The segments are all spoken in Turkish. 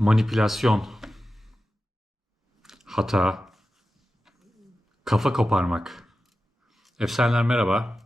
manipülasyon, hata, kafa koparmak. Efsaneler merhaba.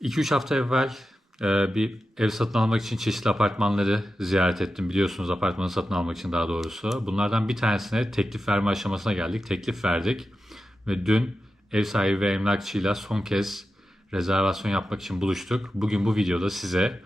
2-3 hafta evvel e, bir ev satın almak için çeşitli apartmanları ziyaret ettim. Biliyorsunuz apartmanı satın almak için daha doğrusu. Bunlardan bir tanesine teklif verme aşamasına geldik. Teklif verdik ve dün ev sahibi ve emlakçıyla son kez rezervasyon yapmak için buluştuk. Bugün bu videoda size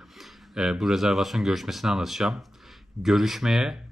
e, bu rezervasyon görüşmesini anlatacağım. Görüşmeye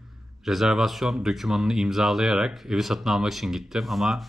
rezervasyon dokümanını imzalayarak evi satın almak için gittim ama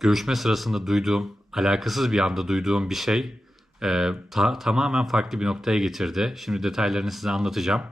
görüşme sırasında duyduğum, alakasız bir anda duyduğum bir şey e, ta- tamamen farklı bir noktaya getirdi. Şimdi detaylarını size anlatacağım.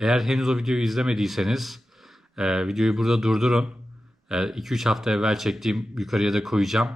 Eğer henüz o videoyu izlemediyseniz e, videoyu burada durdurun. 2-3 hafta evvel çektiğim yukarıya da koyacağım.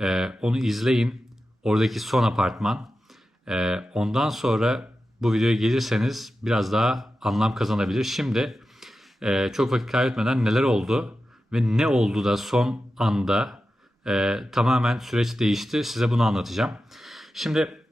E, onu izleyin. Oradaki son apartman. E, ondan sonra bu videoya gelirseniz biraz daha anlam kazanabilir. Şimdi e, çok vakit kaybetmeden neler oldu ve ne oldu da son anda e, tamamen süreç değişti. Size bunu anlatacağım. Şimdi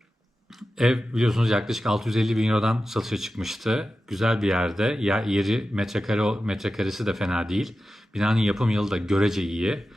ev biliyorsunuz yaklaşık 650 bin Euro'dan satışa çıkmıştı. Güzel bir yerde. Ya yeri metrekare metrekaresi de fena değil. Binanın yapım yılı da görece iyi.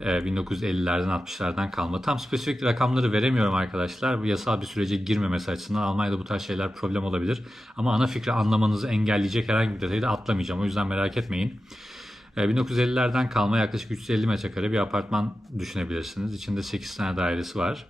Ee, 1950'lerden 60'lardan kalma. Tam spesifik rakamları veremiyorum arkadaşlar. Bu yasal bir sürece girmemesi açısından Almanya'da bu tarz şeyler problem olabilir. Ama ana fikri anlamanızı engelleyecek herhangi bir detayı da atlamayacağım. O yüzden merak etmeyin. Ee, 1950'lerden kalma yaklaşık 350 metrekare bir apartman düşünebilirsiniz. İçinde 8 tane dairesi var.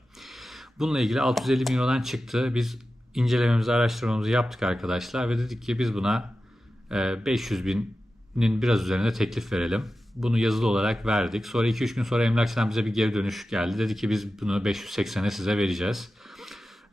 Bununla ilgili 650 bin Euro'dan çıktı. Biz incelememizi, araştırmamızı yaptık arkadaşlar ve dedik ki biz buna e, 500 binin biraz üzerinde teklif verelim. Bunu yazılı olarak verdik. Sonra 2-3 gün sonra emlakçıdan bize bir geri dönüş geldi. Dedi ki biz bunu 580'e size vereceğiz.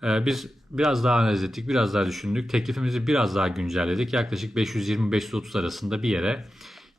E, Biz biraz daha analiz ettik, biraz daha düşündük. Teklifimizi biraz daha güncelledik. Yaklaşık 520-530 arasında bir yere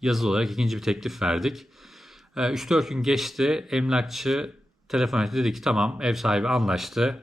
yazılı olarak ikinci bir teklif verdik. E, 3-4 gün geçti. Emlakçı telefon etti dedi ki tamam ev sahibi anlaştı.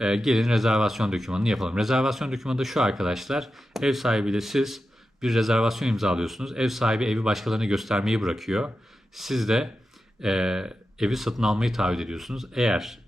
Ee, gelin rezervasyon dokümanını yapalım. Rezervasyon dokümanı da şu arkadaşlar. Ev sahibiyle siz bir rezervasyon imzalıyorsunuz. Ev sahibi evi başkalarına göstermeyi bırakıyor. Siz de e, evi satın almayı taahhüt ediyorsunuz. Eğer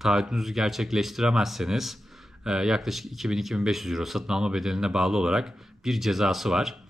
taahhütünüzü gerçekleştiremezseniz e, yaklaşık 2000-2500 euro satın alma bedeline bağlı olarak bir cezası var.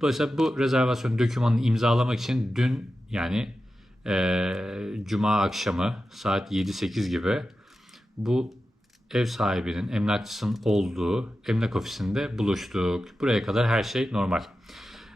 Dolayısıyla bu rezervasyon dokümanını imzalamak için dün yani e, Cuma akşamı saat 7-8 gibi bu ev sahibinin, emlakçısının olduğu emlak ofisinde buluştuk. Buraya kadar her şey normal.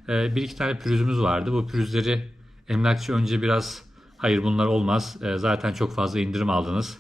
E, bir iki tane pürüzümüz vardı. Bu pürüzleri emlakçı önce biraz hayır bunlar olmaz. E, zaten çok fazla indirim aldınız.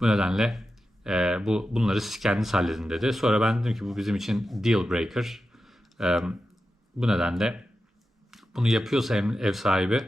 Bu nedenle e, bu bunları siz kendiniz halledin dedi. Sonra ben dedim ki bu bizim için deal breaker. E, bu nedenle bunu yapıyorsa ev sahibi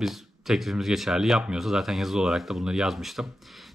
biz teklifimiz geçerli. Yapmıyorsa zaten yazılı olarak da bunları yazmıştım.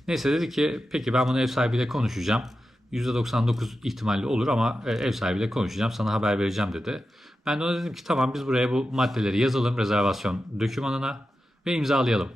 Neyse dedi ki peki ben bunu ev sahibiyle konuşacağım. %99 ihtimalle olur ama e, ev sahibiyle konuşacağım sana haber vereceğim dedi. Ben de ona dedim ki tamam biz buraya bu maddeleri yazalım rezervasyon dokümanına ve imzalayalım.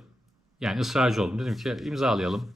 Yani ısrarcı oldum. Dedim ki imzalayalım.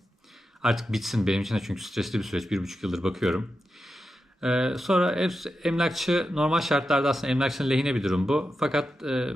Artık bitsin benim için de çünkü stresli bir süreç. Bir buçuk yıldır bakıyorum. Ee, sonra emlakçı normal şartlarda aslında emlakçının lehine bir durum bu. Fakat e,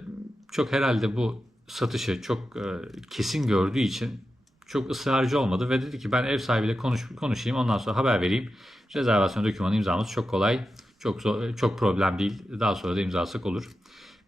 çok herhalde bu satışı çok e, kesin gördüğü için çok ısrarcı olmadı ve dedi ki ben ev sahibiyle konuş, konuşayım ondan sonra haber vereyim. Rezervasyon dokümanı imzamız çok kolay, çok çok problem değil. Daha sonra da imzalasak olur.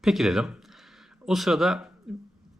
Peki dedim. O sırada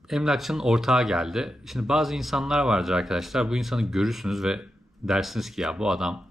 emlakçının ortağı geldi. Şimdi bazı insanlar vardır arkadaşlar. Bu insanı görürsünüz ve dersiniz ki ya bu adam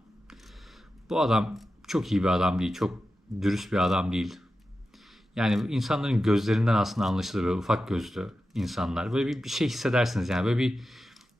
bu adam çok iyi bir adam değil, çok dürüst bir adam değil. Yani insanların gözlerinden aslında anlaşılır böyle ufak gözlü insanlar. Böyle bir, bir şey hissedersiniz yani böyle bir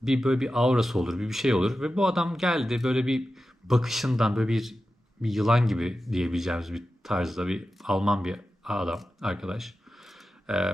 bir böyle bir aurası olur, bir bir şey olur ve bu adam geldi böyle bir bakışından böyle bir bir yılan gibi diyebileceğimiz bir tarzda bir Alman bir adam arkadaş. Ee,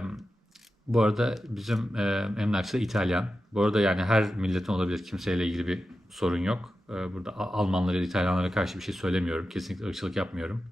bu arada bizim e, emlakçı İtalyan. Bu arada yani her milletin olabilir. Kimseyle ilgili bir sorun yok. Ee, burada Almanlara İtalyanlara karşı bir şey söylemiyorum. Kesinlikle ırkçılık yapmıyorum.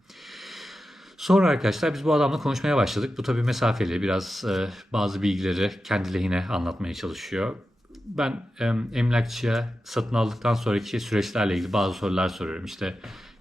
Sonra arkadaşlar biz bu adamla konuşmaya başladık. Bu tabii mesafeli biraz e, bazı bilgileri kendi lehine anlatmaya çalışıyor. Ben emlakçıya satın aldıktan sonraki süreçlerle ilgili bazı sorular soruyorum. İşte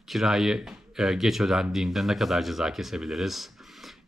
kirayı e, geç ödendiğinde ne kadar ceza kesebiliriz?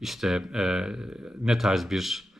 İşte e, ne tarz bir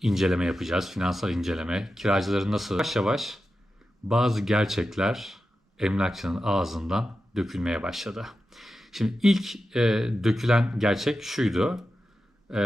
inceleme yapacağız, finansal inceleme, kiracıları nasıl yavaş yavaş bazı gerçekler emlakçının ağzından dökülmeye başladı. Şimdi ilk e, dökülen gerçek şuydu. E,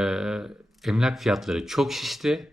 emlak fiyatları çok şişti,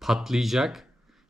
patlayacak.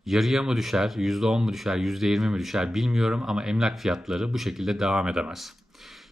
Yarıya mı düşer, %10 mu düşer, %20 mi düşer bilmiyorum ama emlak fiyatları bu şekilde devam edemez.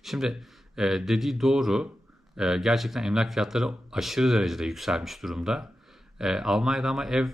Şimdi e, dediği doğru. E, gerçekten emlak fiyatları aşırı derecede yükselmiş durumda. E, Almanya'da ama ev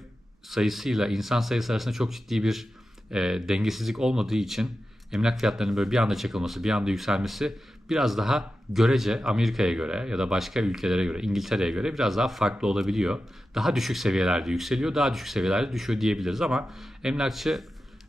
sayısıyla insan sayısı arasında çok ciddi bir e, dengesizlik olmadığı için emlak fiyatlarının böyle bir anda çakılması, bir anda yükselmesi biraz daha görece Amerika'ya göre ya da başka ülkelere göre, İngiltere'ye göre biraz daha farklı olabiliyor. Daha düşük seviyelerde yükseliyor, daha düşük seviyelerde düşüyor diyebiliriz ama emlakçı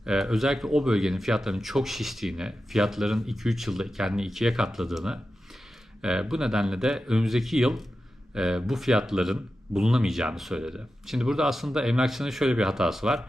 e, özellikle o bölgenin fiyatlarının çok şiştiğini, fiyatların 2-3 yılda kendini ikiye katladığını, e, bu nedenle de önümüzdeki yıl e, bu fiyatların bulunamayacağını söyledi. Şimdi burada aslında emlakçının şöyle bir hatası var.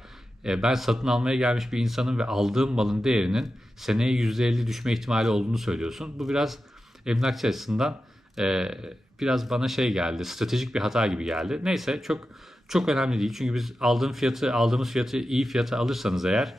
E, ben satın almaya gelmiş bir insanın ve aldığım malın değerinin seneye %50 düşme ihtimali olduğunu söylüyorsun. Bu biraz emlakçı açısından e, biraz bana şey geldi, stratejik bir hata gibi geldi. Neyse çok çok önemli değil. Çünkü biz aldığım fiyatı, aldığımız fiyatı iyi fiyata alırsanız eğer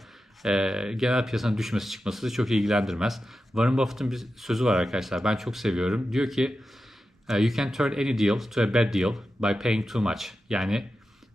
e, genel piyasanın düşmesi çıkması sizi çok ilgilendirmez. Warren Buffett'ın bir sözü var arkadaşlar. Ben çok seviyorum. Diyor ki You can turn any deal to a bad deal by paying too much. Yani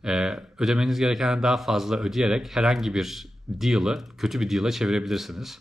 e, ödemeniz gerekenden daha fazla ödeyerek herhangi bir deal'ı kötü bir deal'a çevirebilirsiniz.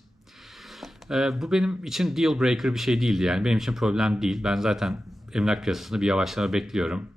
E, bu benim için deal breaker bir şey değildi yani benim için problem değil. Ben zaten emlak piyasasında bir yavaşlama bekliyorum.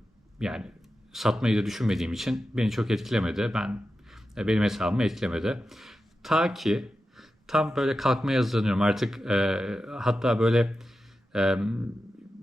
Yani satmayı da düşünmediğim için beni çok etkilemedi. Ben e, benim hesabımı etkilemedi. Ta ki tam böyle kalkmaya hazırlanıyorum artık e, hatta böyle e,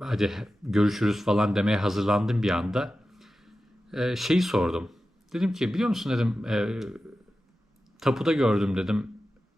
hadi görüşürüz falan demeye hazırlandım bir anda e, şeyi sordum. Dedim ki biliyor musun dedim e, tapuda gördüm dedim.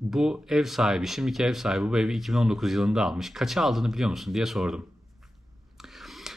Bu ev sahibi, şimdiki ev sahibi bu evi 2019 yılında almış. Kaça aldığını biliyor musun diye sordum.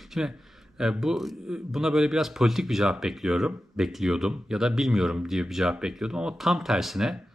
Şimdi e, bu buna böyle biraz politik bir cevap bekliyorum, bekliyordum ya da bilmiyorum diye bir cevap bekliyordum ama tam tersine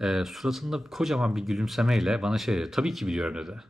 e, suratında kocaman bir gülümsemeyle bana şey dedi. Tabii ki biliyorum dedi.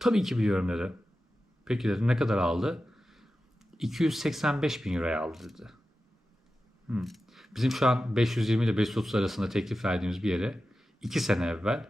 Tabii ki biliyorum dedi. Peki dedim ne kadar aldı? 285 bin euroya aldı dedi. Hmm. Bizim şu an 520 ile 530 arasında teklif verdiğimiz bir yere 2 sene evvel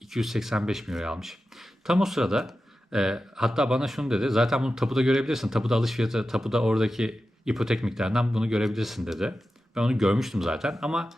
285 bin euroya almış. Tam o sırada e, hatta bana şunu dedi. Zaten bunu tapuda görebilirsin. Tapuda alış fiyatı, tapuda oradaki ipotek miktarından bunu görebilirsin dedi. Ben onu görmüştüm zaten ama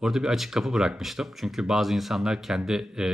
orada bir açık kapı bırakmıştım. Çünkü bazı insanlar kendi e,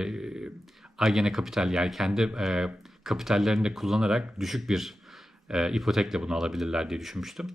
Aygene kapital yani kendi e, kapitallerini de kullanarak düşük bir e, ipotekle bunu alabilirler diye düşünmüştüm.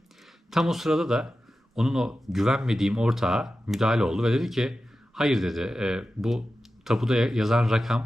Tam o sırada da onun o güvenmediğim ortağa müdahale oldu ve dedi ki hayır dedi e, bu tapuda yazan rakam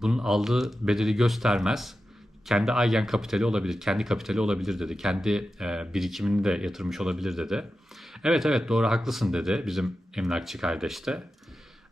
bunun aldığı bedeli göstermez. Kendi aygen kapitali olabilir, kendi kapitali olabilir dedi. Kendi e, birikimini de yatırmış olabilir dedi. Evet evet doğru haklısın dedi bizim emlakçı kardeş de.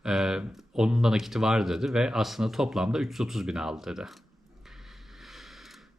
E, onun da nakiti var dedi ve aslında toplamda 330 bin aldı dedi.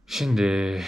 Şimdi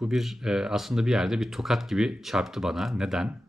bu bir e, aslında bir yerde bir tokat gibi çarptı bana. Neden?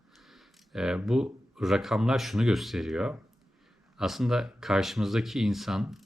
E, bu rakamlar şunu gösteriyor. Aslında karşımızdaki insan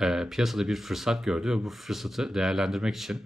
e, piyasada bir fırsat gördü ve bu fırsatı değerlendirmek için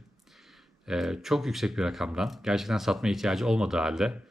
çok yüksek bir rakamdan gerçekten satma ihtiyacı olmadığı halde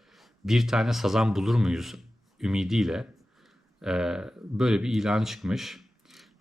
bir tane sazan bulur muyuz ümidiyle böyle bir ilan çıkmış.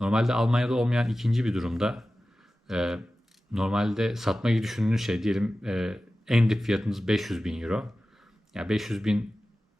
Normalde Almanya'da olmayan ikinci bir durumda normalde satmayı düşündüğünüz şey diyelim e, en dip fiyatınız 500 bin euro. Yani 500 bin,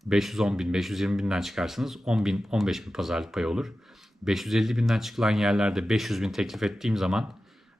510 bin, 520 binden çıkarsınız 10 bin, 15 bin pazarlık payı olur. 550 binden çıkılan yerlerde 500 bin teklif ettiğim zaman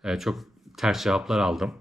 e, çok ters cevaplar aldım.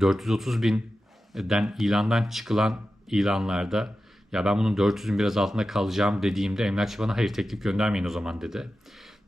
430 binden ilandan çıkılan ilanlarda ya ben bunun 400'ün biraz altında kalacağım dediğimde emlakçı bana hayır teklif göndermeyin o zaman dedi.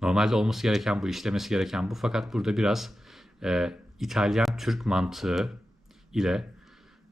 Normalde olması gereken bu, işlemesi gereken bu. Fakat burada biraz e, İtalyan-Türk mantığı ile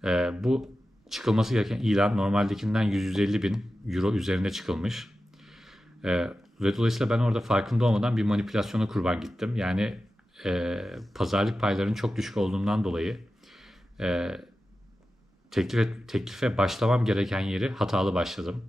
e, bu çıkılması gereken ilan normaldekinden 150 bin euro üzerinde çıkılmış. E, ve dolayısıyla ben orada farkında olmadan bir manipülasyona kurban gittim. Yani e, pazarlık paylarının çok düşük olduğundan dolayı e, teklife, teklife başlamam gereken yeri hatalı başladım.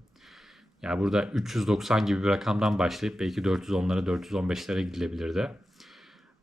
Yani burada 390 gibi bir rakamdan başlayıp belki 410'lara 415'lere gidilebilirdi.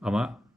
Ama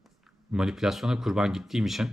manipülasyona kurban gittiğim için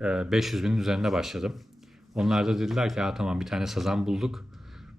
500 e, binin üzerinde başladım. Onlar da dediler ki tamam bir tane sazan bulduk.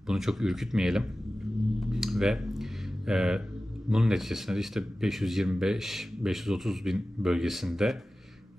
Bunu çok ürkütmeyelim. Ve e, bunun neticesinde de işte 525-530 bin bölgesinde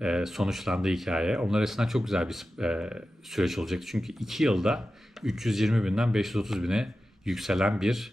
e, sonuçlandı hikaye. Onlar arasından çok güzel bir e, süreç olacaktı. Çünkü 2 yılda 320 binden 530 bine yükselen bir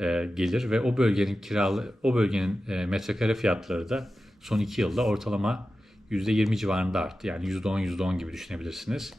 e, gelir ve o bölgenin kiralı o bölgenin e, metrekare fiyatları da son 2 yılda ortalama %20 civarında arttı. Yani %10 %10 gibi düşünebilirsiniz.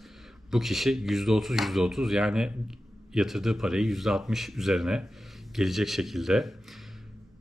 Bu kişi %30 %30 yani yatırdığı parayı %60 üzerine gelecek şekilde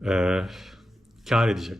e, kar edecek.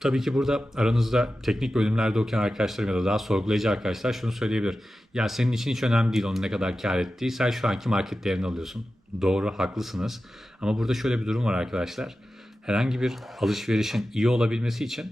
Tabii ki burada aranızda teknik bölümlerde okuyan arkadaşlarım ya da daha sorgulayıcı arkadaşlar şunu söyleyebilir. Ya senin için hiç önemli değil onun ne kadar kar ettiği. Sen şu anki market değerini alıyorsun. Doğru, haklısınız. Ama burada şöyle bir durum var arkadaşlar. Herhangi bir alışverişin iyi olabilmesi için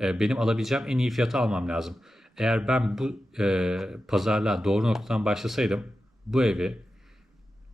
e, benim alabileceğim en iyi fiyatı almam lazım. Eğer ben bu e, pazarlığa doğru noktadan başlasaydım bu evi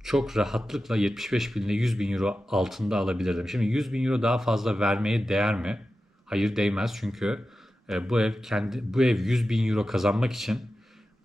çok rahatlıkla 75 bin ile 100 bin euro altında alabilirdim. Şimdi 100 bin euro daha fazla vermeye değer mi? Hayır değmez çünkü e, bu ev kendi bu ev 100 bin euro kazanmak için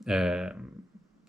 e,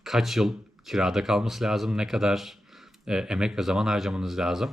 kaç yıl kirada kalması lazım, ne kadar e, emek ve zaman harcamanız lazım.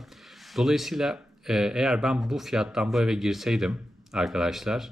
Dolayısıyla e, eğer ben bu fiyattan bu eve girseydim arkadaşlar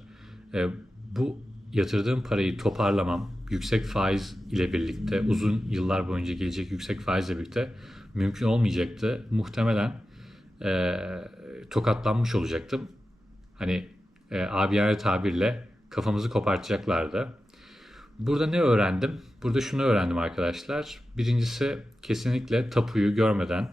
e, bu yatırdığım parayı toparlamam yüksek faiz ile birlikte uzun yıllar boyunca gelecek yüksek faizle birlikte mümkün olmayacaktı. Muhtemelen e, tokatlanmış olacaktım. Hani e, abiyane tabirle kafamızı kopartacaklardı. Burada ne öğrendim? Burada şunu öğrendim arkadaşlar. Birincisi kesinlikle tapuyu görmeden,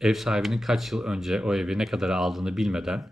ev sahibinin kaç yıl önce o evi ne kadar aldığını bilmeden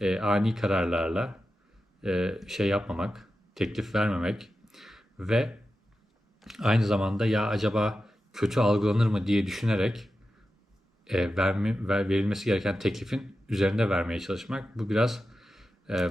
e, ani kararlarla e, şey yapmamak, teklif vermemek ve aynı zamanda ya acaba kötü algılanır mı diye düşünerek e, vermi, ver, verilmesi gereken teklifin üzerinde vermeye çalışmak. Bu biraz e,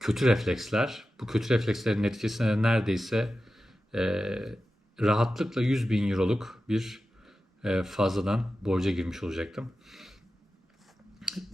kötü refleksler. Bu kötü reflekslerin neticesinde neredeyse e, rahatlıkla 100 bin euroluk bir fazladan borca girmiş olacaktım.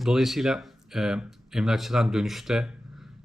Dolayısıyla e, emlakçıdan dönüşte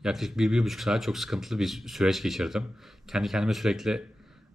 yaklaşık bir, bir buçuk saat çok sıkıntılı bir süreç geçirdim. Kendi kendime sürekli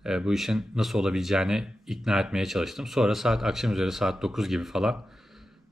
e, bu işin nasıl olabileceğini ikna etmeye çalıştım. Sonra saat akşam üzeri saat 9 gibi falan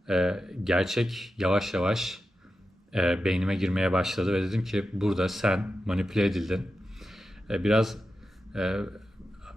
e, gerçek yavaş yavaş e, beynime girmeye başladı ve dedim ki burada sen manipüle edildin. E, biraz e,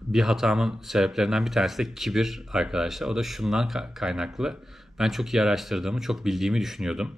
bir hatamın sebeplerinden bir tanesi de kibir arkadaşlar. O da şundan kaynaklı. Ben çok iyi araştırdığımı, çok bildiğimi düşünüyordum.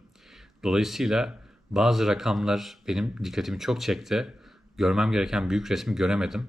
Dolayısıyla bazı rakamlar benim dikkatimi çok çekti. Görmem gereken büyük resmi göremedim.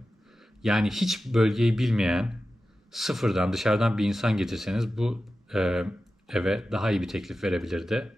Yani hiç bölgeyi bilmeyen, sıfırdan dışarıdan bir insan getirseniz bu e, eve daha iyi bir teklif verebilirdi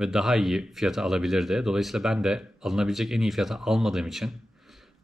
ve daha iyi fiyata alabilirdi. Dolayısıyla ben de alınabilecek en iyi fiyata almadığım için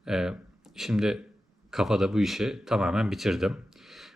e, şimdi kafada bu işi tamamen bitirdim.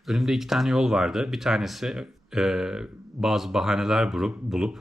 Önümde iki tane yol vardı. Bir tanesi e, bazı bahaneler bulup, bulup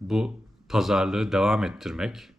bu pazarlığı devam ettirmek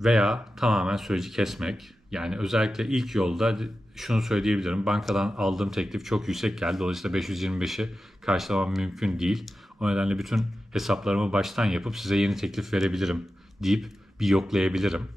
veya tamamen süreci kesmek. Yani özellikle ilk yolda şunu söyleyebilirim. Bankadan aldığım teklif çok yüksek geldi. Dolayısıyla 525'i karşılamam mümkün değil. O nedenle bütün hesaplarımı baştan yapıp size yeni teklif verebilirim deyip bir yoklayabilirim.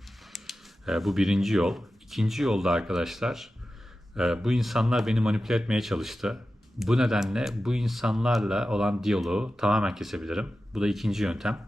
E, bu birinci yol. İkinci yolda arkadaşlar e, bu insanlar beni manipüle etmeye çalıştı. Bu nedenle bu insanlarla olan diyaloğu tamamen kesebilirim. Bu da ikinci yöntem.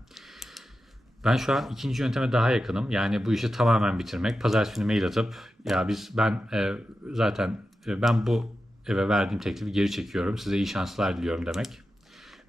Ben şu an ikinci yönteme daha yakınım. Yani bu işi tamamen bitirmek. Pazartesi günü mail atıp ya biz ben e, zaten e, ben bu eve verdiğim teklifi geri çekiyorum. Size iyi şanslar diliyorum demek.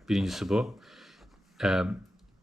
Birincisi bu. E,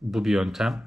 bu bir yöntem.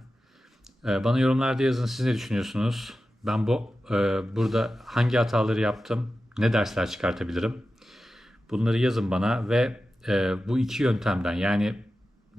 E, bana yorumlarda yazın siz ne düşünüyorsunuz? Ben bu e, burada hangi hataları yaptım? Ne dersler çıkartabilirim? Bunları yazın bana ve e, bu iki yöntemden yani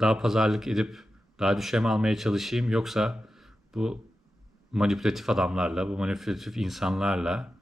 daha pazarlık edip daha düşeme almaya çalışayım yoksa bu manipülatif adamlarla, bu manipülatif insanlarla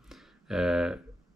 e,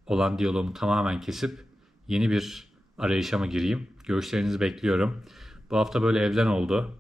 olan diyaloğumu tamamen kesip yeni bir arayışa mı gireyim? Görüşlerinizi bekliyorum. Bu hafta böyle evden oldu.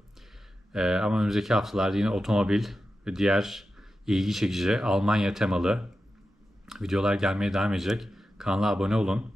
E, ama önümüzdeki haftalarda yine otomobil ve diğer ilgi çekici Almanya temalı videolar gelmeye devam edecek. Kanala abone olun.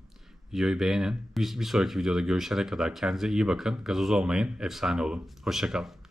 Videoyu beğenin. Bir, bir sonraki videoda görüşene kadar kendinize iyi bakın. Gazoz olmayın. Efsane olun. Hoşçakalın.